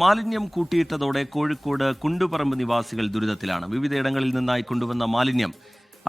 മാലിന്യം കൂട്ടിയിട്ടതോടെ കോഴിക്കോട് കുണ്ടുപറമ്പ് നിവാസികൾ ദുരിതത്തിലാണ്. വിവിധയിടങ്ങളിൽ നിന്നായി കൊണ്ടുവന്ന മാലിന്യം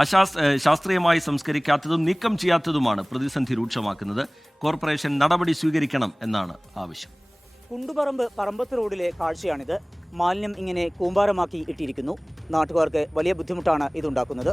അശാസ് ശാസ്ത്രീയമായി സംസ്കരിക്കാത്തതും നീക്കം ചെയ്യാത്തതുമാണ് പ്രതിസന്ധി രൂക്ഷമാക്കുന്നത്. കോർപ്പറേഷൻ നടപടി സ്വീകരിക്കണം എന്നാണ് ആവശ്യം. കുണ്ടുപറമ്പ് പറമ്പത്ത് റോഡിലെ കാഴ്ചയാണിത്. മാലിന്യം ഇങ്ങനെ കൂമ്പാരമാക്കി ഇട്ടിരിക്കുന്നു. നാട്ടുകാർക്ക് വലിയ ബുദ്ധിമുട്ടാണ് ഇതുണ്ടാക്കുന്നത്.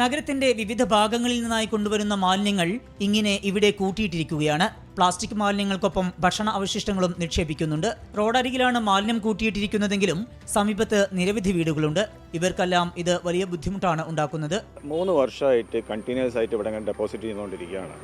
നഗരത്തിന്റെ വിവിധ ഭാഗങ്ങളിൽ നിന്നായി കൊണ്ടുവരുന്ന മാലിന്യങ്ങൾ ഇങ്ങനെ ഇവിടെ കൂട്ടിയിട്ടിരിക്കുകയാണ്. പ്ലാസ്റ്റിക് മാലിന്യങ്ങൾക്കൊപ്പം ഭക്ഷണ അവശിഷ്ടങ്ങളും നിക്ഷേപിക്കുന്നുണ്ട്. റോഡരികിലാണ് മാലിന്യം കൂട്ടിയിട്ടിരിക്കുന്നതെങ്കിലും സമീപത്ത് നിരവധി വീടുകളുണ്ട്. ഇവർക്കെല്ലാം ഇത് വലിയ ബുദ്ധിമുട്ടാണ് ഉണ്ടാക്കുന്നത്. മൂന്ന് വർഷമായിട്ട് കണ്ടിന്യൂസ് ആയിട്ട് ഇവിടെ ഡെപ്പോസിറ്റ് ചെയ്തുകൊണ്ടിരിക്കുകയാണ്.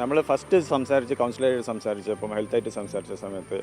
നമ്മൾ ഫസ്റ്റ് സംസാരിച്ച് കൗൺസിലറായിട്ട് സംസാരിച്ചപ്പം ഹെൽത്തായിട്ട് സംസാരിച്ച സമയത്ത്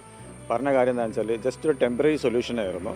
പറഞ്ഞ കാര്യം എന്താണെന്ന് വെച്ചാൽ ജസ്റ്റ് ഒരു ടെമ്പററി സൊല്യൂഷനായിരുന്നു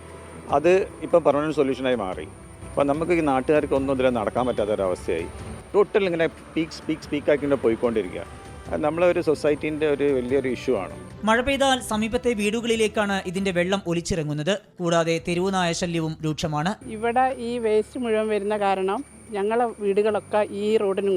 അത് ഇപ്പം പെർമനന്റ് സൊല്യൂഷനായി മാറി. അപ്പോൾ നമുക്ക് ഈ നാട്ടുകാർക്ക് ഒന്നും ഇതിലെ നടക്കാൻ പറ്റാത്തൊരവസ്ഥയായി. ടോട്ടൽ ഇങ്ങനെ പീക്ക് സ്പീക്ക് സ്പീക്കാക്കിയിട്ട് പോയിക്കൊണ്ടിരിക്കുക. അത് നമ്മളെ ഒരു സൊസൈറ്റീന്റെ ഒരു വലിയൊരു ഇഷ്യൂ ആണ്. മഴ പെയ്താൽ സമീപത്തെ വീടുകളിലേക്കാണ് ഇതിന്റെ വെള്ളം ഒലിച്ചിറങ്ങുന്നത്. കൂടാതെ തെരുവുനായ ശല്യവും രൂക്ഷമാണ്. ഇവിടെ ഈ വേസ്റ്റ് മുഴുവൻ വരുന്ന കാരണം ഞങ്ങളെ വീടുകളൊക്കെ ഈ റോഡിന്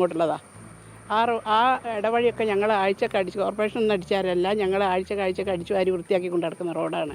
ആ ആ ഇടവഴിയൊക്കെ ഞങ്ങൾ ആഴ്ചക്ക് അടിച്ച് കോർപ്പറേഷൻ ഒന്നും അടിച്ചാരല്ല. ഞങ്ങൾ ആഴ്ചക്ക് ആഴ്ചക്ക് അടിച്ചു വാരി വൃത്തിയാക്കി കൊണ്ട് നടക്കുന്ന റോഡാണ്.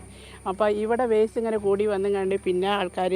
അപ്പോൾ ഇവിടെ വേസ്റ്റ് ഇങ്ങനെ കൂടി വന്നും കണ്ട് പിന്നെ ആൾക്കാർ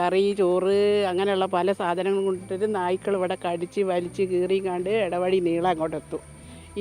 കറി ചോറ് അങ്ങനെയുള്ള പല സാധനങ്ങളും കൊണ്ടിട്ട് നായ്ക്കൾ ഇവിടെ കടിച്ച് വലിച്ച് കീറി കണ്ട് ഇടവഴി നീളം അങ്ങോട്ട് എത്തും.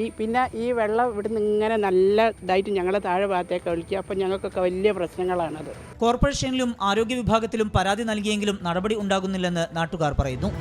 ഈ പിന്നെ ഈ വെള്ളം ഇവിടുന്ന് ഇങ്ങനെ നല്ല ഇതായിട്ട് ഞങ്ങളെ താഴെ ഭാഗത്തേക്ക് ഒഴിക്കുക അപ്പോൾ ഞങ്ങൾക്കൊക്കെ വലിയ പ്രശ്നങ്ങളാണത്. കോർപ്പറേഷനിലും ആരോഗ്യ വിഭാഗത്തിലും പരാതി നൽകിയെങ്കിലും നടപടി ഉണ്ടാകുന്നില്ലെന്ന് നാട്ടുകാർ പറയുന്നു.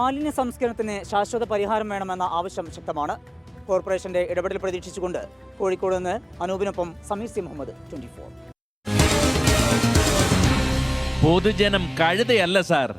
മാലിന്യ സംസ്കരണത്തിന് ശാശ്വത പരിഹാരം വേണമെന്ന ആവശ്യം ശക്തമാണ്. കോർപ്പറേഷന്റെ ഇടപെടൽ പ്രതീക്ഷിച്ചുകൊണ്ട് കോഴിക്കോട് നിന്ന് അനൂപിനൊപ്പം Sameer C Muhammad twenty four. പൊതുജനം കഴുതയല്ല സാർ.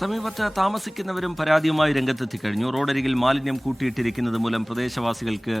സമീപത്ത് താമസിക്കുന്നവരും പരാതിയുമായി രംഗത്തെത്തി കഴിഞ്ഞു റോഡരികിൽ മാലിന്യം കൂട്ടിയിട്ടിരിക്കുന്നത് മൂലം പ്രദേശവാസികൾക്ക്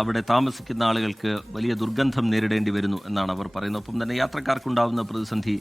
അവിടെ താമസിക്കുന്ന ആളുകൾക്ക് വലിയ ദുർഗന്ധം നേരിടേണ്ടി വരുന്നു എന്നാണ് അവർ പറയുന്നത്. ഒപ്പം തന്നെ യാത്രക്കാർക്കുണ്ടാകുന്ന പ്രതിസന്ധി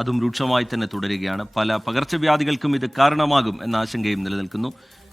അതും രൂക്ഷമായി തന്നെ തുടരുകയാണ്. പല പകർച്ചവ്യാധികൾക്കും ഇത് കാരണമാകും എന്ന ആശങ്കയും നിലനിൽക്കുന്നു.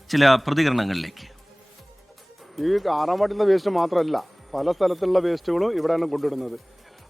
ചില പ്രതികരണങ്ങളിലേക്ക്. ഈ ആറാം വേസ്റ്റ് മാത്രമല്ല പല സ്ഥലത്തുള്ള വേസ്റ്റുകളും ഇവിടെയാണ് കൊണ്ടിടുന്നത്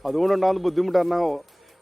അതുകൊണ്ടുണ്ടാകുന്ന ബുദ്ധിമുട്ട് പറഞ്ഞാൽ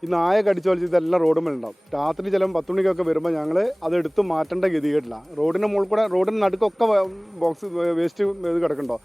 ഈ നായ കടിച്ചു വലിച്ച് ഇതെല്ലാം റോഡുമേലുണ്ടാവും രാത്രി ചിലപ്പോൾ പത്ത് മണിക്കൊക്കെ വരുമ്പോൾ ഞങ്ങൾ അത് എടുത്ത് മാറ്റേണ്ട ഗതികേട്ടില്ല റോഡിന്റെ മുകളിൽ കൂടെ റോഡിന്റെ നടുക്കൊക്കെ ബോക്സ് വേസ്റ്റ് ഇത് കിടക്കണ്ടോ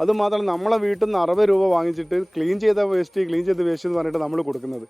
അത് മാത്രമല്ല നമ്മളെ വീട്ടിൽ നിന്ന് അറുപത് രൂപ വാങ്ങിച്ചിട്ട് ക്ലീൻ ചെയ്ത വേസ്റ്റ് ക്ലീൻ ചെയ്ത വേസ്റ്റ് എന്ന് പറഞ്ഞിട്ട് നമ്മൾ കൊടുക്കുന്നത്.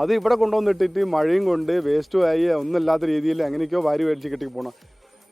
അത് ഇവിടെ കൊണ്ടുവന്നിട്ടിട്ട് മഴയും കൊണ്ട് വേസ്റ്റും ആയി ഒന്നുമില്ലാത്ത രീതിയിൽ എങ്ങനെയൊക്കെയോ വാരി മേടിച്ച് കെട്ടി പോകണം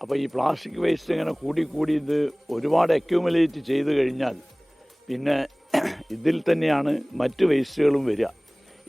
അപ്പോൾ ഈ പ്ലാസ്റ്റിക് വേസ്റ്റ് ഇങ്ങനെ കൂടി കൂടി ഇത് ഒരുപാട് അക്യൂമുലേറ്റ് ചെയ്ത് കഴിഞ്ഞാൽ പിന്നെ ഇതിൽ തന്നെയാണ് മറ്റ് വേസ്റ്റുകളും വരിക.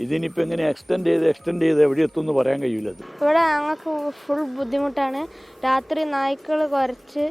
ഇതിനിപ്പോൾ എങ്ങനെ എക്സ്റ്റെൻഡ് ചെയ്ത് എക്സ്റ്റെൻഡ് ചെയ്ത് എവിടെ എത്തുമെന്ന് പറയാൻ കഴിയില്ല ഇവിടെ ഞങ്ങൾക്ക് ഫുൾ ബുദ്ധിമുട്ടാണ്. രാത്രി നായ്ക്കൾ കുറച്ച്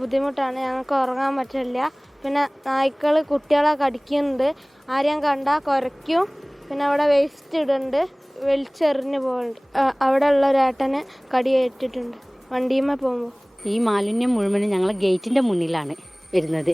ബുദ്ധിമുട്ടാണ്. ഞങ്ങൾക്ക് ഉറങ്ങാൻ പറ്റില്ല. പിന്നെ നായ്ക്കൾ കുട്ടികളെ കടിക്കുന്നുണ്ട്. ആരെയും കണ്ടാൽ കുറയ്ക്കും പിന്നെ അവിടെ വേസ്റ്റ് ഇടുന്നുണ്ട്. വലിച്ചെറിഞ്ഞ് പോകുന്നുണ്ട് അവിടെ ഉള്ള ഒരു ഏട്ടന് കടിയേറ്റിട്ടുണ്ട് വണ്ടിയുമ്മ പോകുമ്പോൾ ഈ മാലിന്യം മുഴുവനും ഞങ്ങൾ ഗേറ്റിന്റെ മുന്നിലാണ് വരുന്നത്.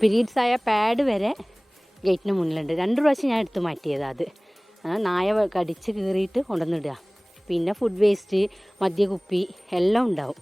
പീരീഡ്സ് ആയ പാഡ് വരെ ഗേറ്റിന് മുന്നിലുണ്ട്. രണ്ട് പ്രാവശ്യം ഞാൻ എടുത്ത് മാറ്റിയതാണ് അത്. നായ കടിച്ച് കീറിയിട്ട് കൊണ്ടുവന്നിടുക. പിന്നെ ഫുഡ് വേസ്റ്റ് മദ്യകുപ്പി എല്ലാം ഉണ്ടാവും.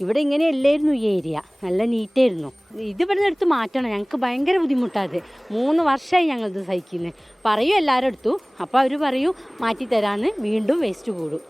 ഇവിടെ ഇങ്ങനെ അല്ലായിരുന്നു ഈ ഏരിയ നല്ല നീറ്റായിരുന്നു ഇത് നിന്ന് എടുത്ത് മാറ്റണം. ഞങ്ങൾക്ക് ഭയങ്കര ബുദ്ധിമുട്ടാത് മൂന്ന് വർഷമായി ഞങ്ങളിത് സഹിക്കുന്നത് പറയും എല്ലാവരും എടുത്തു അപ്പോൾ അവർ പറയും മാറ്റി തരാമെന്ന് വീണ്ടും വേസ്റ്റ് കൂടും.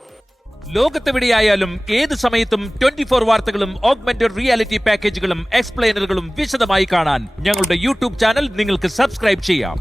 ലോകത്തെവിടെയായാലും ഏത് സമയത്തും ട്വന്റി ഫോർ വാർത്തകളും ഓഗ്മെന്റഡ് റിയാലിറ്റി പാക്കേജുകളും എക്സ്പ്ലെയിനറുകളും വിശദമായി കാണാൻ ഞങ്ങളുടെ യൂട്യൂബ് ചാനൽ നിങ്ങൾക്ക് സബ്സ്ക്രൈബ് ചെയ്യാം.